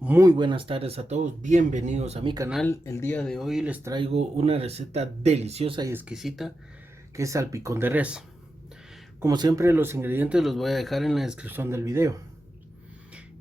Muy buenas tardes a todos, bienvenidos a mi canal. El día de hoy les traigo una receta deliciosa y exquisita que es salpicón de res. Como siempre los ingredientes los voy a dejar en la descripción del video.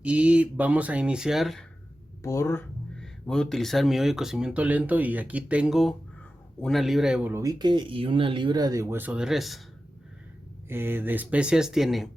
Y vamos a iniciar por, voy a utilizar mi olla de cocimiento lento y aquí tengo una libra de bolovique y una libra de hueso de res. Eh, de especias tiene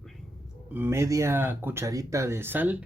media cucharita de sal,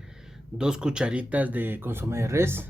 dos cucharitas de consomé de res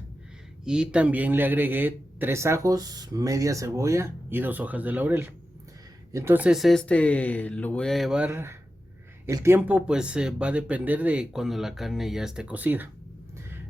y también le agregué tres ajos, media cebolla y dos hojas de laurel. Entonces este lo voy a llevar, el tiempo pues eh, va a depender de cuando la carne ya esté cocida.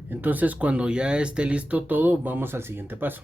Entonces cuando ya esté listo todo vamos al siguiente paso.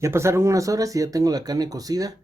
Ya pasaron unas horas y ya tengo la carne cocida.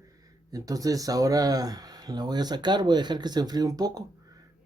Entonces ahora la voy a sacar, voy a dejar que se enfríe un poco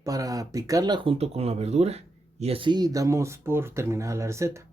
para picarla junto con la verdura y así damos por terminada la receta.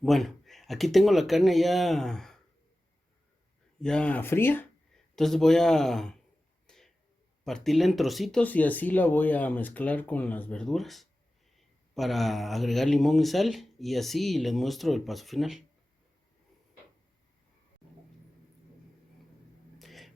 Bueno, aquí tengo la carne ya ya fría, entonces voy a partirla en trocitos y así la voy a mezclar con las verduras para agregar limón y sal y así les muestro el paso final.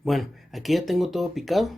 Bueno, aquí ya tengo todo picado.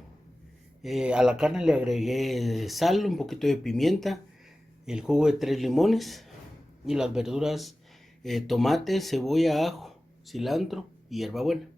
Eh, a la carne le agregué sal, un poquito de pimienta, el jugo de tres limones y las verduras eh, tomate, cebolla, ajo, cilantro y hierbabuena.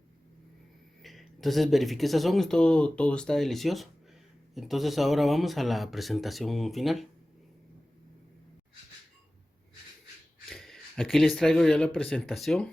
Entonces verifiqué sazón, todo, todo está delicioso. Entonces ahora vamos a la presentación final. Aquí les traigo ya la presentación.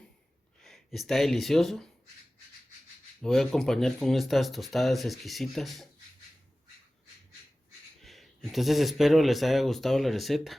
Está delicioso. Lo voy a acompañar con estas tostadas exquisitas. Entonces espero les haya gustado la receta.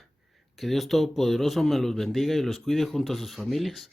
Que Dios Todopoderoso me los bendiga y los cuide junto a sus familias.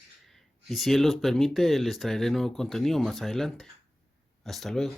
Y si Él los permite, les traeré nuevo contenido más adelante. Hasta luego.